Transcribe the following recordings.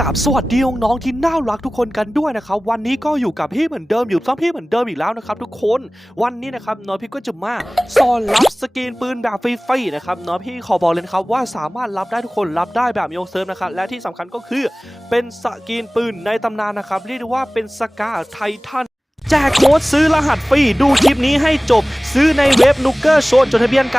กับสวัสดีน้องๆที่น่ารักทุกคนกันด้วยนะครับวันนี้ก็อยู่กับพี่เหมือนเดิมอยู่ซ้อมพี่เหมือนเดิมอีกแล้วนะครับทุกคนวันนี้นะครับน้องพี่ก็จะมาสอนรับสกรีนปืนแบบฟรีๆนะครับน้องพี่ขอบอกเลยครับว่าสามารถรับได้ทุกคนรับได้แบบยงเซิร์ฟนะครับและที่สำคัญก็คือเป็นสกรีนปืนในตำนานนะครับเรียกได้ว่าเป็นสกาไททัน แจกโค้ดซื้อรหัสฟรีดูคลิปนี้ให้จบ ซื้อในเว็บนุกเกอร์โชนจดทะเบียนก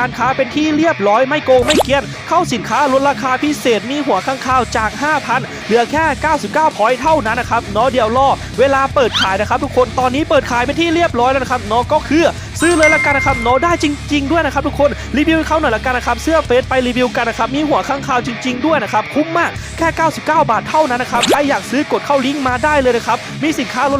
ารค้าเป็นที่เรียบร้อยไม่โกงไม่เกียน เข้าสินค้าลดราคาพิเศษมีหัวข้างข่าวจาก 5,000 เหลือแค่ 99พอยต์เท่านั้นนะครับเนาะเดี๋ยวรอเวลาเปิดขายนะครับทุกคนตอนนี้เปิดขายเป็นที่เรียบร้อยแล้วนะครับเนาะก็คือ ซื้อเลยละกันนะครับโนได้จริง ๆ ด้วยนะครับทุกคนรีวิวเขาหน่อยละกันนะครับเสื้อเฟซไปรีวิวกันนะครับมีหัวข้างข่าวจริง ๆ ด้วยนะครับคุ้มมากแค่ 99 บาทเท่านั้นนะครับใครอยากซื้อกดเข้าลิงก์มาได้เลยนะครับมีสินค้าลด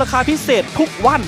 ราคาพิเศษทุกวัน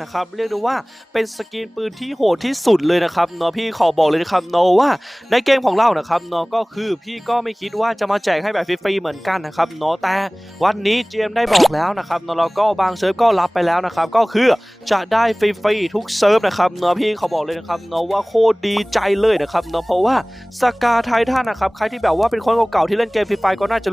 นะครับเรียกได้ว่าเป็นสกรีนปืนที่โหดที่สุดเลยนะครับเนาะพี่ขอบอกเลยนะครับเนาะว่าในเกมของเรานะครับเนาะก็คือพี่ก็ไม่คิดว่าจะมาแจกให้แบบฟรีๆเหมือนกันนะครับเนาะแต่วันนี้ GM ได้บอกแล้วนะครับเนาะเราก็บางเซิร์ฟก็รับไปแล้วนะครับก็คือจะได้ฟรีๆทุกเซิร์ฟนะครับเนาะพี่ขอบอกเลยนะครับเนาะว่าโคตรดีใจเลยนะครับเนาะเพราะว่าสกาไททันนะครับใครที่แบบว่าเป็นคนเก่าๆที่เล่นเกมฟรีไฟก็น่าจะ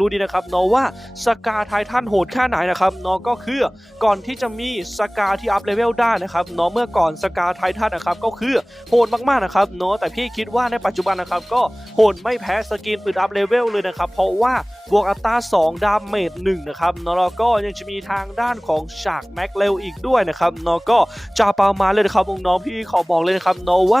รู้ดีนะครับเนาะว่าสกาไททันโหดแค่ไหนนะครับเนาะก็คือก่อนที่จะมีสกาที่อัพเลเวลได้นะครับเนาะเมื่อก่อนสกาไททันนะครับก็คือโหดมากๆนะครับเนาะแต่พี่คิดว่าในปัจจุบันนะครับก็โหดไม่แพ้สกินปืนอัพเลเวลเลยนะครับเพราะว่า บวกอัตรา2ดาเมจ1นะครับนาะแล้วก็ยังจะมีทางด้านของฉากแม็กเร็วอีกด้วยนะครับเนาะก็จะประมาณเลยนะครับองน้องพี่ขอบอกเลยนะครับเนว่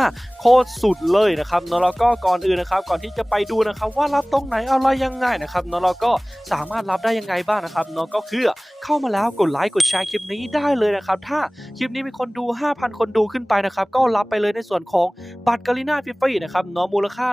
าโคตรสุดเลยนะครับนาะแล้วก็ก่อนอื่นนะครับ ก่อนที่จะไปดูนะครับว่ารับตรงไหนอะไรยังไงนะครับนาะแล้วก็สามารถรับได้ยังไงบ้างนะครับเนาะก็คือเข้ามาแล้วกดไลค์กดแชร์คลิปนี้ได้เลยนะครับถ้าคลิปนี้มีคนดู 5,000 คนดูขึ้นไปนะครับก็รับไปเลยในส่วนของบัตรกาลิน่าฟิฟรี่นะครับนาะมูลค่า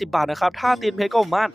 150 บาทนะครับถ้าตีนเพชรก็ประมาณ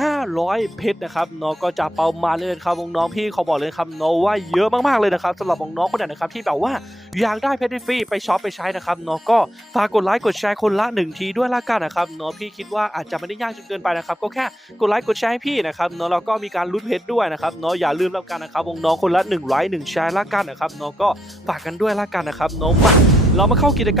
500 เพชรนะครับเนาะก็จะเปามาเลยครับน้องพี่ขอบอกเลยครับเนาะว่าเยอะมากๆเลยนะครับสำหรับน้องคนไหนนะครับที่แบบว่าอยากได้เพชรฟรีไปช็อปไปใช้นะครับเนาะก็ฝากกดไลค์กดแชร์คนละหนึ่งทีด้วยละกันนะครับเนาะพี่คิดว่าอาจจะไม่ได้ยากจนเกินไปนะครับก็แค่กดไลค์กดแชร์ให้พี่นะครับนาะแล้วก็มีการลุ้นเพชรด้วยนะครับเนาะอย่าลืมแล้วกันนะครับน้องคนละ1ไลค์1แชร์ละกันนะครับเนาะก็ฝากกันด้วยละกันนะครับเนาะมา เรามาเข้ากิจกร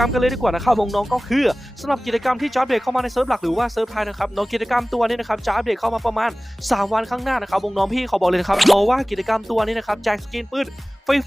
รมกันเลยดีกว่านะครับน้องก็คือสำหรับกิจกรรมที่จะอัปเดตเข้ามาในเซิร์ฟหลักหรือว่าเซิร์ฟไทยนะครับน้องกิจกรรมตัวนี้นะครับจะอัปเดตเข้ามาประมาณ 3 วันข้างหน้านะครับน้องพี่ขอบอกเลยนะครับรอว่ากิจกรรมตัวนี้นะครับแจกสกินปืน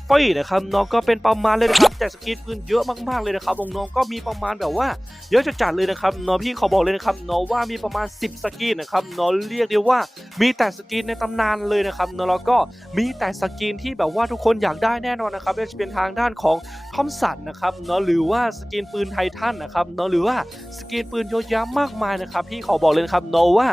ฟรีๆนะครับน้องก็เป็นประมาณเลยนะครับแจกสกินปืนเยอะมากๆเลยนะครับน้องก็มีประมาณแบบว่าเยอะจัดเลยนะครับน้องพี่ขอบอกเลยนะครับน้องว่ามีประมาณ 10 สกินนะครับน้องเรียกได้ว่ามีแต่สกินในตำนานเลยนะครับน้องแล้วก็มีแต่สกินที่แบบว่าทุกคนอยากได้แน่นอนนะครับไม่ว่าจะเป็นทางด้านของทอมสันนะครับเนาะหรือว่าสกินปืนไททันนะครับเนาะหรือว่าสกินปืนเยอะแยะมากมายนะครับพี่ขอบอกเลยนะครับเนาะว่า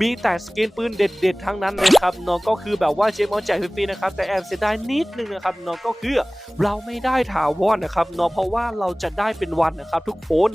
มีแต่สกินปืนเด็ดๆทั้งนั้นเลยครับเนาะก็คือแบบว่าเจมอนแจกฟรีๆนะครับแต่แอบเสียดายนิดนึงนะครับเนาะก็คือเราไม่ได้ถาวรนะครับเนาะเพราะว่าเราจะได้เป็นวันนะครับ ทุกคน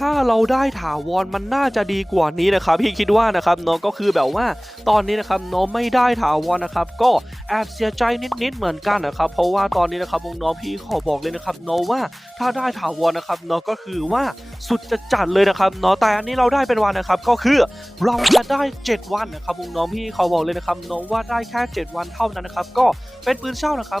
ถ้าเราได้ถาวรมันน่าจะดีกว่านี้นะครับพี่คิดว่านะครับเนาะก็คือแบบว่าตอนนี้นะครับเนาะไม่ได้ถาวรนะครับ ก็แอบเสียใจนิดๆเหมือนกันนะครับ เพราะว่าตอนนี้นะครับน้องพี่ขอบอกเลยนะครับเนาะว่าถ้าได้ถาวรนะครับเนาะก็คือว่าสุดจะจัดเลยนะครับเนาะแต่อันนี้เราได้เป็นวันนะครับก็คือเราจะได้ 7 วันนะครับน้องพี่เขอบอกเลยนะครับเนาะว่าได้แค่ 7 วันเท่านั้นนะครับก็เป็นปืนเช่านะครับ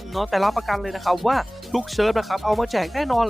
เนาะแต่รับประกันเลยนะครับว่าทุกเซิร์ฟนะครับเอามาแจกแน่นอน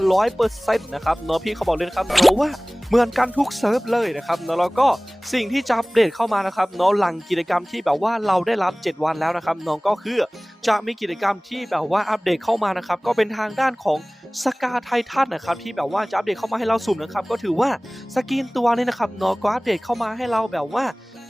100%นะครับเนาะพี่เขาบอกเลยนะครับเนาะว่าเหมือนกันทุกเซิร์ฟเลยนะครับเนาะแล้วก็สิ่งที่จะอัปเดตเข้ามานะครับเนาะหลังกิจกรรมที่แบบว่าเราได้รับ 7 วันแล้วนะครับน้องก็คือจะมีกิจกรรมที่แบบว่าอัปเดตเข้ามานะครับก็เป็นทางด้านของ สกาไททันนะครับที่แบบว่าจะอัปเดตเข้ามาให้เราสุ่มนะครับก็ถือว่าสกินตัวนี้นะครับนอก็อัปเดตเข้ามาให้เราแบบว่า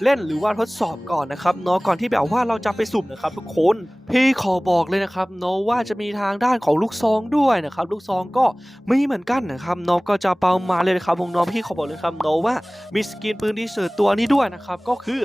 เล่นหรือว่าทดสอบก่อนนะครับเนาะก่อนที่แบบว่าเราจะไปสุ่มนะครับทุกคนพี่ขอบอกเลยนะครับเนาะว่าจะมีทางด้านของลูกซองด้วยนะครับลูกซองก็มีเหมือนกันนะครับเนาะก็จะเปามาเลยนะครับน้องพี่ขอบอกเลยครับเนาะว่ามีสกินปืนที่เสิร์ตตัวนี้ด้วยนะครับก็คือ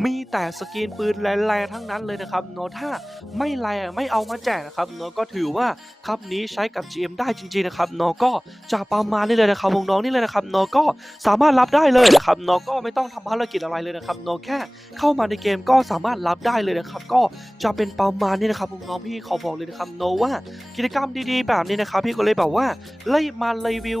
มีแต่สกินปืนแรงๆทั้งนั้นเลยนะครับเนาะถ้าไม่แรงไม่เอามาแจกนะครับเนาะก็ถือว่าครับนี้ใช้กับ GM ได้จริงๆนะครับเนาะก็จะประมาณนี้เลยนะครับน้องนี่เลยนะครับเนาะก็สามารถรับได้เลยนะครับเนาะก็ไม่ต้องทำภารกิจอะไรเลยนะครับนาแค่เข้ามาในเกมก็สามารถรับได้เลยนะครับ ก็จะเป็นประมาณนี้นะครับน้องพี่ขอบอกเลยนะครับเนว่ากิจกรรมดีๆ แบบนี้นะครับ พี่ก็เลยแบบว่าไล่มารีวิว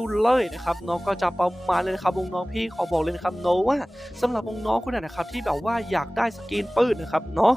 เลยนะครับเนาะก็จะประมาณเลยนะครับน้องพี่ขอบอกเลยนะครับเนว่าสำหรับน้องคนไหนนะครับที่แบบว่าอยากได้สกินปืนนะครับเนาะ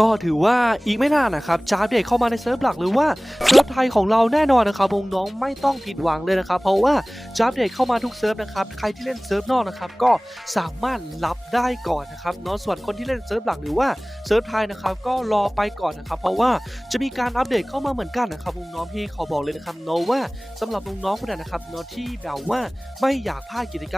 ก็ถือว่าอีกไม่นานนะครับจะอัปเดตเข้ามาในเซิร์ฟหลักหรือว่าเซิร์ฟไทยของเราแน่นอนนะครับน้องไม่ต้องผิดหวังเลยนะครับ เพราะว่าจะอัปเดตเข้ามาทุกเซิร์ฟนะครับใครที่เล่นเซิร์ฟนอกนะครับก็สามารถรับได้ก่อนนะครับเนาะส่วนคนที่เล่นเซิร์ฟหลักหรือว่าเซิร์ฟไทยนะครับก็รอไปก่อนนะครับ เพราะว่าจะมีการอัปเดตเข้ามาเหมือนกันนะครับน้องพี่ขอบอกเลยนะครับเนาะว่าสำหรับน้องๆคนไหนนะครับเนาะที่แบบว่าไม่อยากพลาดกิจกร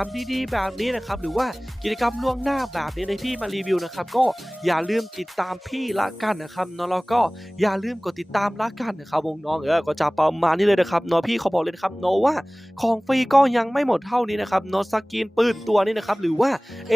รมดีๆแบบนี้นะครับหรือว่ากิจกรรมล่วงหน้าแบบนี้ในพี่มารีวิวนะครับก็อย่าลืมติดตามพี่ละกันนะครับเนาะแล้วก็อย่าลืมกดติดตามละกันนะครับน้องเออก็จะประมาณนี้เลยนะครับเนาะพี่ขอบอกเลยนะครับเนาะว่าของฟรีก็ยังไม่หมดเท่านี้นะครับเนาะสกินปืนตัวนี้นะครับหรือว่า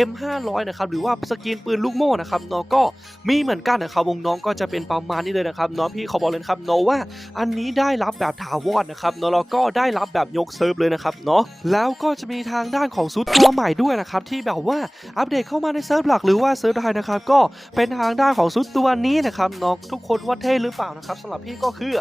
M500 นะครับหรือว่าสกินปืนลูกโม่นะครับเนาะก็มีเหมือนกันนะครับวงน้องก็จะเป็นประมาณนี้เลยนะครับเนาะพี่ขอบอกเลยครับเนาะว่าอันนี้ได้รับแบบถาวรนะครับเนาะแล้วก็ได้รับแบบยกเซิร์ฟเลยนะครับเนาะแล้วก็จะมีทางด้านของซุดตัวใหม่ด้วยนะครับที่แบบว่าอัปเดตเข้ามาในเซิร์ฟหลักหรือว่าเซิร์ฟไทยนะครับก็เป็นทางด้านของซุดตัวนี้นะครับเนาะทุกคนว่าเท่หรือเปล่านะครับสำหรับพี่ก็คือ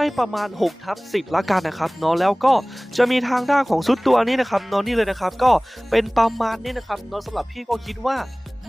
ให้ประมาณ6ทับ10ละกันนะครับเนาะแล้วก็จะมีทางด้านของชุดตัวนี้นะครับเนาะนี่เลยนะครับก็เป็นประมาณนี้นะครับเนาะสำหรับพี่ก็คิดว่า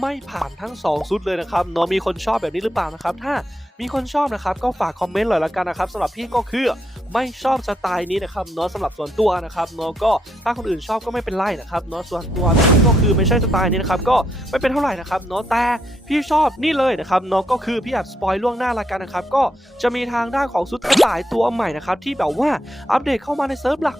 ไม่ผ่านทั้ง2ชุดเลยนะครับเนาะมีคนชอบแบบนี้หรือเปล่านะครับถ้ามีคนชอบนะครับก็ฝากคอมเมนต์หน่อยละกันนะครับสำหรับพี่ก็คือ ไม่ชอบสไตล์นี้นะครับเนาะสำหรับส่วนตัวนะครับเนาะก็ถ้าคนอื่นชอบก็ไม่เป็นไรนะครับเนาะส่วนตัวพี่ก็คือไม่ใช่สไตล์นี้นะครับก็ไม่เป็นเท่าไหร่นะครับเนาะแต่พี่ชอบนี่เลยนะครับเนาะก็คือพี่แอบสปอยล่วงหน้าละกันนะครับก็จะมีทางด้านของซุดกระต่ายตัวใหม่นะครับที่แบบว่าอัปเดตเข้ามาในเซิร์ฟหลัก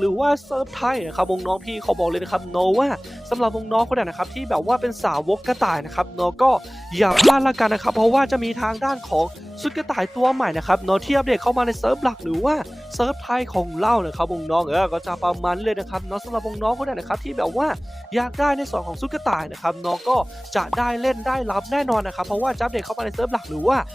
หรือว่าเซิร์ฟไทยนะครับวงน้องพี่เขาบอกเลยนะครับโนว่าสำหรับวงน้องคนไหนนะครับที่แบบว่าเป็นสาวกกระต่ายนะครับโนก็อย่าพลาดละกันนะครับ เพราะว่าจะมีทางด้านของ ซุดกระต่ายตัวใหม่นะครับโนที่อัปเดตเข้ามาในเซิร์ฟหลักหรือว่าเซิร์ฟไทยของเรานะครับวงน้องเออก็จะประมาณนี้เลยนะครับเนาะสำหรับวงน้องคนไหนนะครับที่แบบว่าอยากได้ในส่วนของซุดกระต่ายนะครับน้องก็จะได้เล่นได้รับแน่นอนนะครับเพราะว่าจะอัปเดตเข้ามาในเซิร์ฟหลักหรือว่า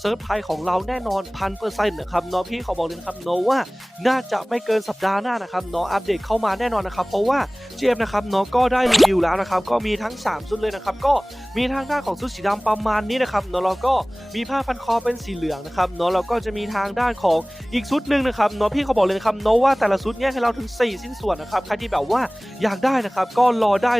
เซิร์ฟไทยของเราแน่นอนพันเปอร์เซ็นต์นะครับเนาะพี่ขอบอกเลยนะครับเนาะว่าน่าจะไม่เกินสัปดาห์หน้านะครับเนาะอัปเดตเข้ามาแน่นอนนะครับเพราะว่าเจมนะครับเนาะก็ได้รีวิวแล้วนะครับก็มีทั้ง 3 ชุดเลยนะครับก็มีทางด้านของชุดสีดำประมาณนี้นะครับเนาะแล้วก็มีผ้าพันคอเป็นสีเหลืองนะครับเนาะแล้วก็จะมีทางด้านของอีกชุดหนึ่งนะครับเนาะพี่เขาบอกเลยนะครับเนาะว่าแต่ละชุดเนี่ยให้เราถึง 4 สิ้นส่วนนะครับใครที่แบบว่าอยากได้นะครับก็รอได้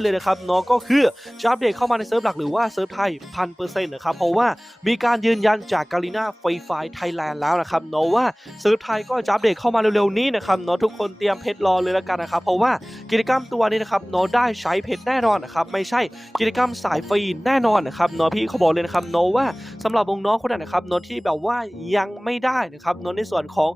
เลยนะครับเนาะก็คือจะอัปเดตเข้ามาในเซิร์ฟหลักหรือว่าเซิร์ฟไทยพันเปอร์เซ็นต์นะครับเพราะว่ามีการยืนยันจากกาลิน่าไฟไฟไทยแลนด์แล้วนะครับเนาะว่าเซิร์ฟไทยก็จะอัปเดตเข้ามาเร็วๆนี้นะครับเนาะทุกคนเตรียมเพชรรอเลยละกันนะครับเพราะว่ากิจกรรมตัวนี้นะครับเนาะได้ใช้เพชรแน่นอนนะครับไม่ใช่กิจกรรมสายฟรีแน่นอนนะครับเนาะพี่เขาบอกเลยนะครับเนาะว่าสำหรับวงน้องคนไหนนะครับเนาะที่แบบว่ายังไม่ได้นะครับเนาะในส่วนของ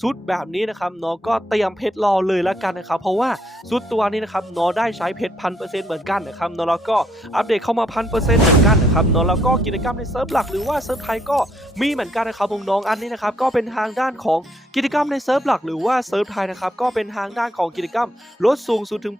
ซุดแบบนี้นะครับเนาะก็เตรียมเพชรรอเลยละกันนะครับ เพราะว่าซุดตัวนี้นะครับเนาะได้ใช้เพชรพันเปอร์เซ็นต์เหมือนกันนะครับเนาะแล้วก็อัปเดตเข้ามาพันเปอร์เซ็นต์เหมือนกันนะครับเนาะแล้วก็กิจกรรมในเซิร์ฟหลักหรือว่าเซิร์ฟไทยก็มีเหมือนกันนะครับวงน้องอันนี้นะครับก็เป็นทางด้านของกิจกรรมในเซิร์ฟหลักหรือว่าเซิร์ฟไทยนะครับก็เป็นทางด้านของกิจกรรมลดสูงสุดถึง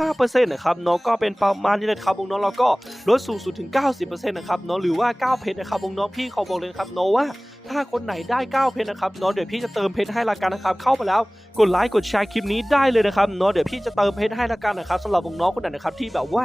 85%นะครับเนาะก็เป็นประมาณนี้เลยครับน้องแล้วก็ลดสูงสุดถึง 90%นะครับเนาะหรือว่า 9 เพชรนะครับวงน้องพี่เขาบอกเลยครับเนาะว่า ถ้าคนไหนได้ 9 เพชรนะครับเนาะเดี๋ยวพี่จะเติมเพชรให้ละกันนะครับ เข้ามาแล้วกดไลค์กดแชร์คลิปนี้ได้เลยนะครับเนาะเดี๋ยวพี่จะเติมเพชรให้ละกันนะครับสำหรับวงน้องคนไหนนะครับที่แบบว่า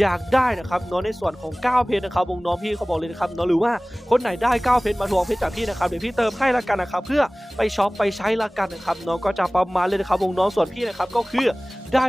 อยากได้นะครับเนาะในส่วนของ 9 เพชรนะครับวงน้องพี่เขาบอกเลยนะครับเนาะหรือว่าคนไหนได้ 9 เพชรมาทวงเพชรจากพี่นะครับเดี๋ยวพี่เติมให้ละกันนะครับเพื่อไปช็อปไปใช้ละกันนะครับน้องก็จะประมาณเลยนะครับวงน้องส่วนพี่นะครับก็คือ ได้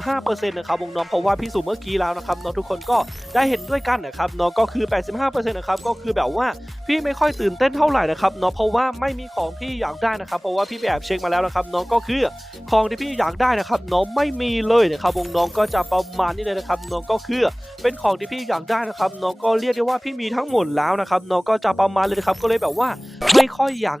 85%นะครับวงน้องเพราะว่าพี่สุ่มเมื่อกี้แล้วนะครับน้องทุกคนก็ได้เห็นด้วยกันนะครับน้องก็คือ 85%นะครับก็คือแบบว่าพี่ไม่ค่อยตื่นเต้นเท่าไหร่นะครับน้องเพราะว่าไม่มีของพี่อยากได้นะครับเพราะว่าพี่ไปแอบเช็คมาแล้วนะครับน้องก็คือของที่พี่อยากได้นะครับน้องไม่มีเลยนะครับวงน้องก็จะประมาณนี้เลยนะครับน้องก็คือเป็นของที่พี่อยากได้นะครับน้องก็เรียกได้ว่าพี่มีทั้งหมดแล้วนะครับน้องก็จะประมาณเลยนะครับก็เลยแบบว่าไม่ค่อยอยาก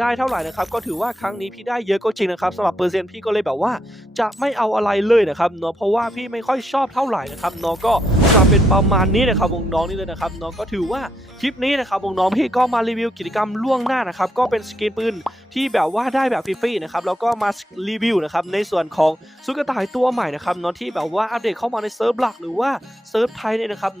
ได้เท่าไหร่นะครับก็ถือว่าครั้งนี้พี่ได้เยอะก็จริงนะครับสำหรับเปอร์เซ็นต์พี่ก็เลยแบบว่า จะไม่เอาอะไรเลยนะครับเนาะเพราะว่าพี่ไม่ค่อยชอบเท่าไหร่นะครับเนาะก็จะเป็นประมาณนี้นะครับวงน้องนี่เลยนะครับเนาะก็ถือว่าคลิปนี้นะครับวงน้องพี่ก็มารีวิวกิจกรรมล่วงหน้านะครับก็เป็นสกินปืนที่แบบว่าได้แบบฟรีๆนะครับแล้วก็มารีวิวนะครับในส่วนของซุกต่ายตัวใหม่นะครับเนาะที่แบบว่าอัปเดตเข้ามาในเซิร์ฟหลักหรือว่าเซิร์ฟไทยเนี่ยนะครับเ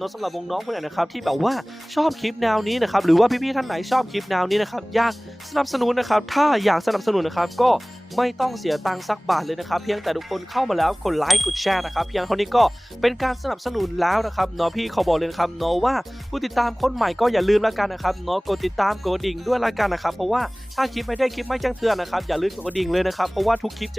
นาะสำหรับวงน้องคนไหนนะครับที่แบบว่าชอบคลิปแนวนี้นะครับหรือว่าพี่ๆท่านไหนชอบคลิปแนวนี้นะครับอยากสนับสนุนนะครับถ้าอยากสนับสนุนนะครับก็ไม่ต้องเสียตังค์สักบาทเลยนะครับเพียงแต่ทุกคนเข้ามาแล้วกดไลค์กดแชร์นะครับเพียงเท่านี้ก็เป็นการสนับสนุนแล้วนะครับเนาะพี่ขาบอกเลยนะครับเนาะว่าผู้ติดตามคนใหม่ก็อย่าลืมแล้วกันนะครับเนาะกดติดตามกดดิ่งด้วยละกันนะครับ เพราะว่าถ้าคลิปไม่ได้คลิปไม่แจ้งเตือนนะครับอย่าลืมกดดิ่งเลยนะครับเพราะว่าทุกคลิปจ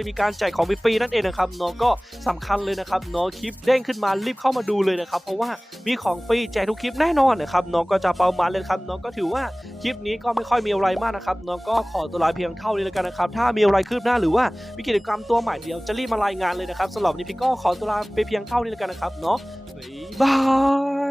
ะมีการแจกของฟรีนั่นเองนะครับเนาะก็สำคัญเลยนะครับเนาะคลิปเด้งขึ้นมารีบเข้ามาดูเลยนะครับเพราะว่ามีของฟรีแจกทุกคลิปแน่นอนนะครับเนาะก็จะเประมาเลยครับเนาะก็ถือว่าคลิปนี้ก็ไม่ค่อยมีอะไรมากนะครับเนาะก็ขอตัวลาเพียงเท่านี้แล้วกันนะครับถ้ามีอะไรคืบหน้าหรือว่ามีกิจกรรมตัวใหม่เดี๋ยวจะรีบมารายงานเลยนะครับสำหรับวันนี้พี่ก็ขอตัวลาไปเพียงเท่านี้แล้วกันนะครับเนาะบ๊ายบา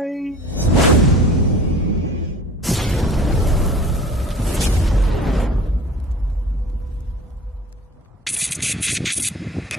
ย